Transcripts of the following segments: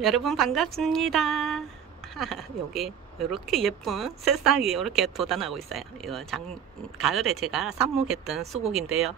여러분 반갑습니다. 여기 이렇게 예쁜 새싹이 이렇게 돋아나고 있어요. 이거 장 가을에 제가 삽목했던 수국인데요.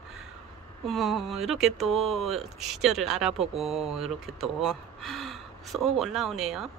어머 이렇게 또 시절을 알아보고 이렇게 또 쏙 올라오네요.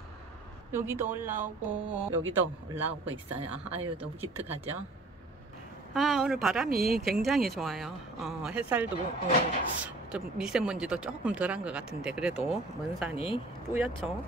여기도 올라오고 여기도 올라오고 있어요. 아유 너무 기특하죠. 아 오늘 바람이 굉장히 좋아요. 어, 햇살도 어, 좀 미세먼지도 조금 덜한 것 같은데 그래도 먼 산이 뿌옇죠.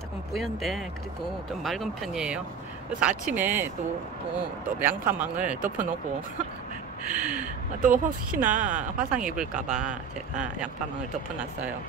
조금 뿌연데 그래도 좀 맑은 편이에요. 그래서 아침에 또, 어, 또 양파망을 덮어놓고 또 혹시나 화상 입을까봐 제가 양파망을 덮어놨어요.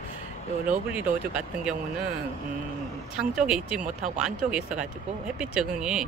요 lovely rose 같은 경우는 음, 창 쪽에 있지 못하고 안쪽에 있어가지고 햇빛 적응이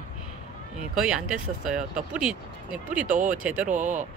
예, 거의 안 됐었어요. 또 뿌리 뿌리도 제대로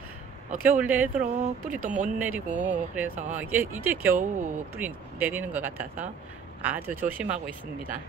어, 겨울 내도록 뿌리도 못 내리고 그래서 이게 이제 겨우 뿌리 내리는 것 같아서 아주 조심하고 있습니다.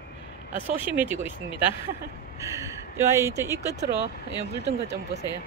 아, 소심해지고 있습니다. 이 아이 이제 이 끝으로 예, 물든 거 좀 보세요.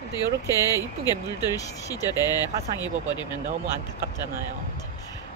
근데 이렇게 이쁘게 물들 시절에 화상 입어버리면 너무 안타깝잖아요.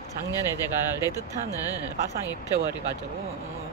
작년에 제가 레드탄을 화상 입혀버려가지고 어,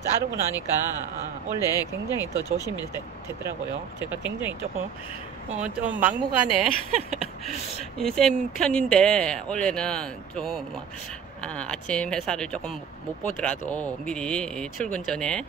자르고 나니까 아, 원래 굉장히 더 조심이 되, 더라고요 제가 굉장히 조금 어, 좀 막무가내 쌤 편인데 원래는 좀 아, 침 회사를 조금 못 보더라도 미리 출근 전에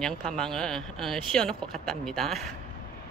양파망을 어, 씌워놓고 갔답니다.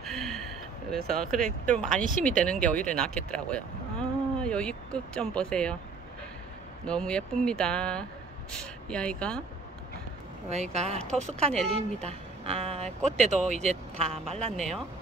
그래서 그래 좀 안심이 되는 게 오히려 낫겠더라고요. 아, 요 입국 좀 보세요. 너무 예쁩니다. 이 아이가 이 아이가 토스칸 엘리입니다. 아, 꽃대도 이제 다 말랐네요.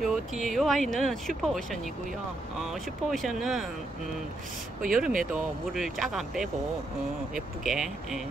요 뒤에 요 아이는 슈퍼오션이고요. 어, 슈퍼오션은 음, 그 여름에도 물을 쫙안 빼고 어, 예쁘게 예,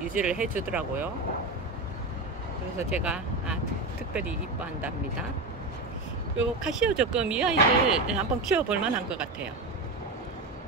유지를 해주더라고요. 그래서 제가 아, 특 별히 이뻐한답니다. 요 카시오 조금 이 아이를 한번 키워볼 만한 것 같아요.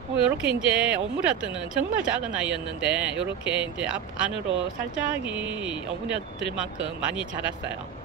어, 요렇게 이제 오므라드는 정말 작은 아이였는데 요렇게 이제 앞 안으로 살짝이 오므라들 만큼 많이 자랐어요.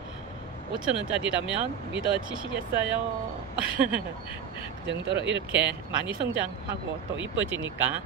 5천원짜리라면 믿어지시겠어요? 그 정도로 이렇게 많이 성장하고 또 이뻐지니까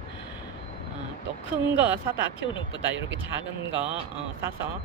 어, 또큰 거 사다 키우는 것보다 이렇게 작은 거 어, 사서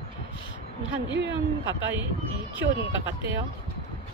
한 1년 가까이 키우는 것 같아요.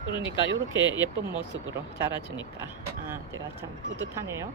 그러니까 이렇게 예쁜 모습으로 자라주니까 아, 제가 참 뿌듯하네요.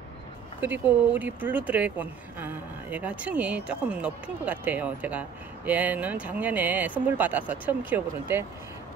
그리고 우리 blue dragon 아, 얘가 층이 조금 높은 것 같아요. 제가 얘는 작년에 선물 받아서 처음 키워보는데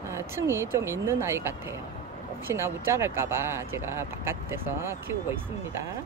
아, 층이 좀 있는 아이 같아요. 혹시나 웃자랄까봐 제가 바깥에서 키우고 있습니다.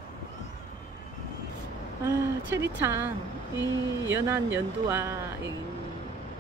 아, 체리창. 이 연한 연두와 이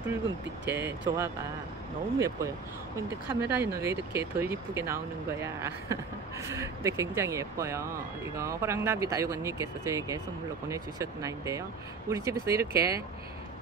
붉은빛의 조화가 너무 예뻐요. 근데 카메라에는 왜 이렇게 덜 이쁘게 나오는 거야? 근데 굉장히 예뻐요. 이거 호랑나비 다육원님께서 저에게 선물로 보내주셨던 아이인데요. 우리 집에서 이렇게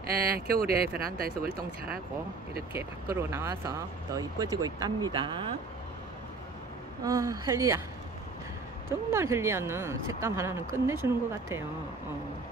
에, 겨울에 베란다에서 월동 잘하고 이렇게 밖으로 나와서 더 이뻐지고 있답니다. 아, 헬리아. 정말 헬리아는 색감 하나는 끝내주는 것 같아요. 어.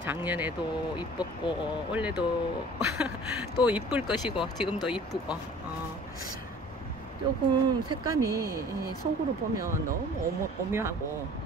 작년에도 이뻤고 원래도 또 이쁠 것이고 지금도 이쁘고 어. 조금 색감이 속으로 보면 너무 오묘하고 어,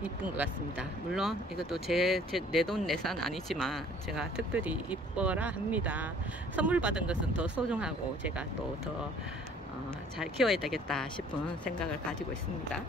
이쁜 것 같습니다. 물론 이것도 제, 제 내 돈 내산 아니지만 제가 특별히 이뻐라 합니다. 선물 받은 것은 더 소중하고 제가 또 더잘 어, 키워야 되겠다 싶은 생각을 가지고 있습니다.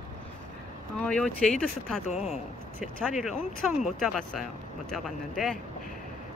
어, 요 제이드 스타도 자리를 엄청 못 잡았어요. 못 잡았는데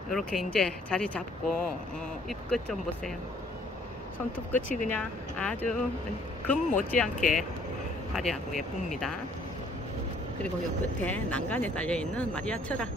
이렇게 이제 자리 잡고 어, 잎끝 좀 보세요. 손톱 끝이 그냥 아주 금 못지않게 화려하고 예쁩니다. 그리고 요 끝에 난간에 달려있는 마리아 철아.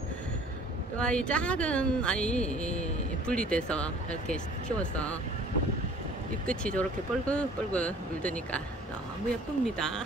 이 작은 아이 분리돼서 이렇게 키워서 잎끝이 저렇게 뻘긋뻘긋 물드니까 너무 예쁩니다.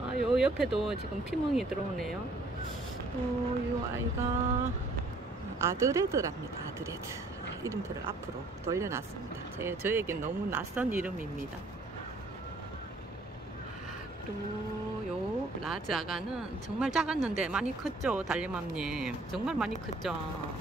아, 요 옆에도 지금 피멍이 들어오네요. 어, 이 아이가 아드레드랍니다. 아드레드. 이름표를 앞으로 돌려놨습니다. 제, 저에겐 너무 낯선 이름입니다 그리고 요 라즈 아가는 정말 작았는데 많이 컸죠 달리맘님. 정말 많이 컸죠. 어,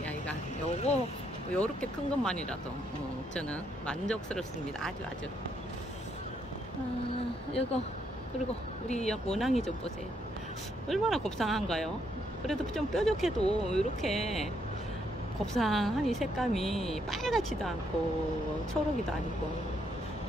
이 아이가 요거 요렇게 큰 것만이라도 어, 저는 만족스럽습니다. 아주 아주. 아... 이거 그리고 우리 원앙이 좀 보세요. 얼마나 곱상한가요? 그래도 좀 뾰족해도 이렇게 곱상하니 색감이 빨갛지도 않고 초록이도 아니고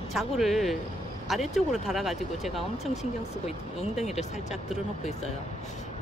자구를 아래쪽으로 달아가지고 제가 엄청 신경 쓰고 있, 엉덩이를 살짝 들어놓고 있어요.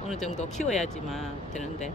어느 정도 키워야지만 되는데.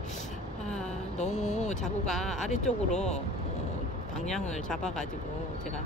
아, 너무 자구가 아래쪽으로 어, 방향을 잡아가지고 제가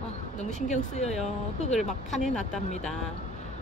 아, 너무 신경 쓰여요. 흙을 막 파내 놨답니다.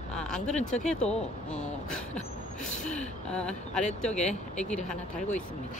아, 안 그런 척 해도 어, 아, 아래쪽에 아기를 하나 달고 있습니다.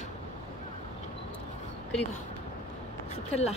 그리고 스텔라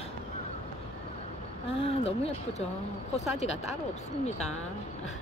아 너무 예쁘죠. 코사지가 따로 없습니다.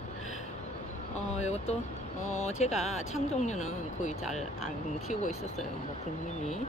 어 이것도 어 제가 창 종류는 거의 잘 안 키우고 있었어요. 뭐 국민이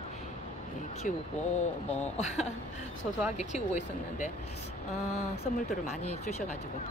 예, 키우고 뭐 소소하게 키우고 있었는데 어, 선물들을 많이 주셔가지고.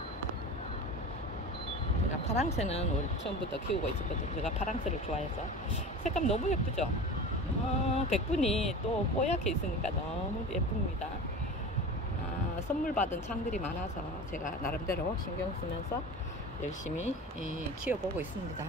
제가 파랑새는 올 처음부터 키우고 있었거든요. 제가 파랑새를 좋아해서. 색감 너무 예쁘죠? 어, 백분이 또 뽀얗게 있으니까 너무 예쁩니다. 아, 선물 받은 창들이 많아서 제가 나름대로 신경 쓰면서 열심히 예, 키워보고 있습니다.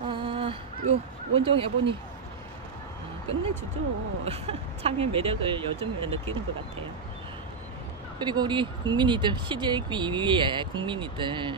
아, 요 원종 에보니 아, 끝내주죠. 창의 매력을 요즘에 느끼는 것 같아요. 그리고 우리 국민이들 CJB 위에 국민이들.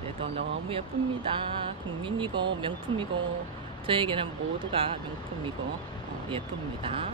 그래도 너무 예쁩니다. 국민이고 명품이고 저에게는 모두가 명품이고 어, 예쁩니다.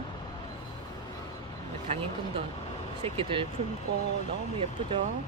당인금도 새끼들 품고 너무 예쁘죠?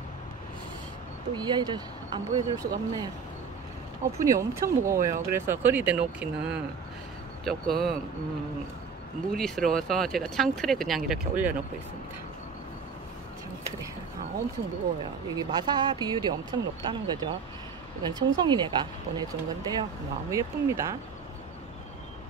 또 이 아이를 안 보여줄 수가 없네요 어, 분이 엄청 무거워요. 그래서 거리대 놓기는 조금 음, 무리스러워서 제가 창틀에 그냥 이렇게 올려놓고 있습니다. 창틀에. 아, 엄청 무거워요. 여기 마사 비율이 엄청 높다는 거죠. 이건 청송이네가 보내준 건데요. 너무 예쁩니다.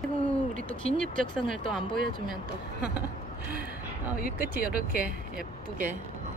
그리고 우리 또 긴잎 적성을 또 안 보여주면 또 어, 이 끝이 이렇게 예쁘게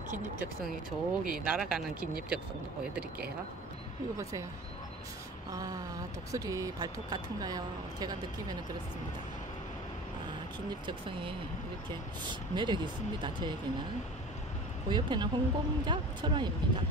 긴잎 적성이 저기 날아가는 긴잎 적성도 보여드릴게요. 이거 보세요. 아 독수리 발톱 같은가요? 제가 느끼면 그렇습니다. 아 긴잎 적성이 이렇게 매력이 있습니다 저에게는. 그 옆에는 홍공작 철화입니다.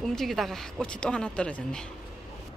움직이다가 꽃이 또 하나 떨어졌네.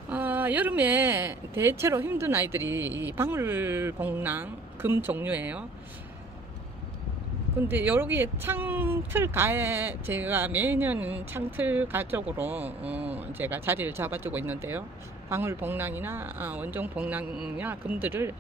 아, 여름에 대체로 힘든 아이들이 이 방울복랑 금 종류예요 근데 여기 창틀가에 제가 매년 창틀가 쪽으로 어 제가 자리를 잡아주고 있는데요. 방울복랑이나 아 원종복랑이나 금들을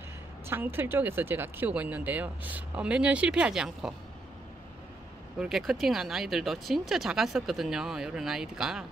창틀 쪽에서 제가 키우고 있는데요. 어 매년 실패하지 않고 이렇게 커팅한 아이들도 진짜 작았었거든요. 이런 아이가.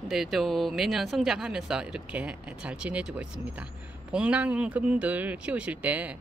근데 저 매년 성장하면서 이렇게 잘 지내주고 있습니다. 복랑금들 키우실 때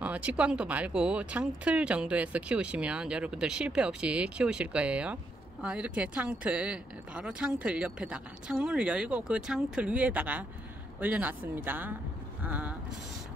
어, 직광도 말고 창틀 정도에서 키우시면 여러분들 실패 없이 키우실 거예요. 아, 이렇게 창틀 바로 창틀 옆에다가 창문을 열고 그 창틀 위에다가 올려놨습니다. 아,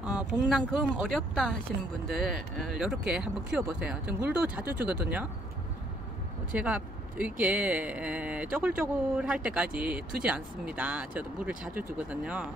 어, 복랑금 어렵다 하시는 분들 이렇게 한번 키워보세요. 물도 자주 주거든요. 제가 이게 쪼글쪼글 할 때까지 두지 않습니다. 저도 물을 자주 주거든요.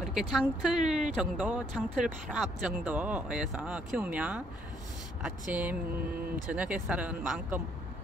이렇게 창틀 정도, 창틀 바로 앞 정도에서 키우면 아침, 저녁 햇살은 마음껏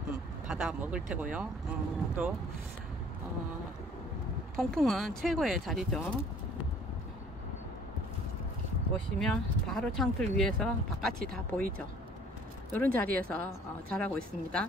음, 받아 먹을 테고요. 어, 또 어, 통풍은 최고의 자리죠. 보시면 바로 창틀 위에서 바깥이 다 보이죠. 이런 자리에서 어, 자라고 있습니다.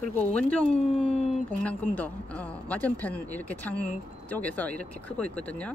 그리고 원종 복랑금도 어, 맞은편 이렇게 창 쪽에서 이렇게 크고 있거든요.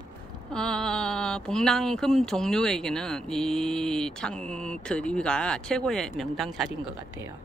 어, 복랑금 종류에게는 이 창틀 위가 최고의 명당 자리인 것 같아요.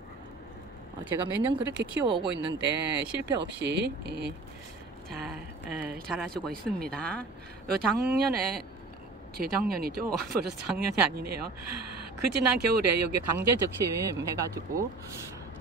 어, 제가 매년 그렇게 키워오고 있는데 실패 없이 예, 잘 에, 자라주고 있습니다. 요 작년에 재작년이죠. 벌써 작년이 아니네요. 그 지난 겨울에 여기 강제 적심 해가지고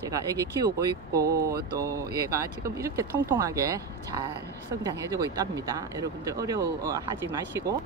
제가 애기 키우고 있고 또 얘가 지금 이렇게 통통하게 잘 성장해 주고 있답니다. 여러분들 어려워하지 마시고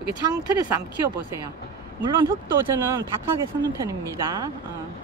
여기 창틀에서 한번 키워보세요. 물론 흙도 저는 박하게 서는 편입니다. 어,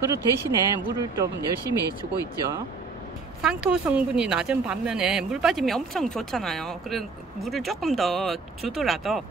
그리고 대신에 물을 좀 열심히 주고 있죠. 상토 성분이 낮은 반면에 물 빠짐이 엄청 좋잖아요. 그래 물을 조금 더 주더라도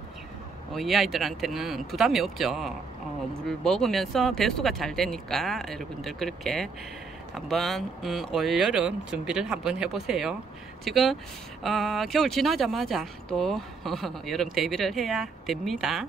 어, 이 아이들한테는 부담이 없죠. 어, 물을 먹으면서 배수가 잘 되니까 여러분들 그렇게 한번 음, 올여름 준비를 한번 해보세요. 지금 어, 겨울 지나자마자 또 여름 대비를 해야 됩니다.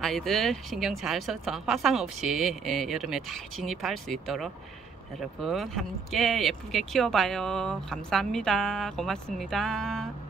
아이들 신경 잘 써서 화상 없이 예, 여름에 잘 진입할 수 있도록 여러분 함께 예쁘게 키워봐요. 감사합니다. 고맙습니다.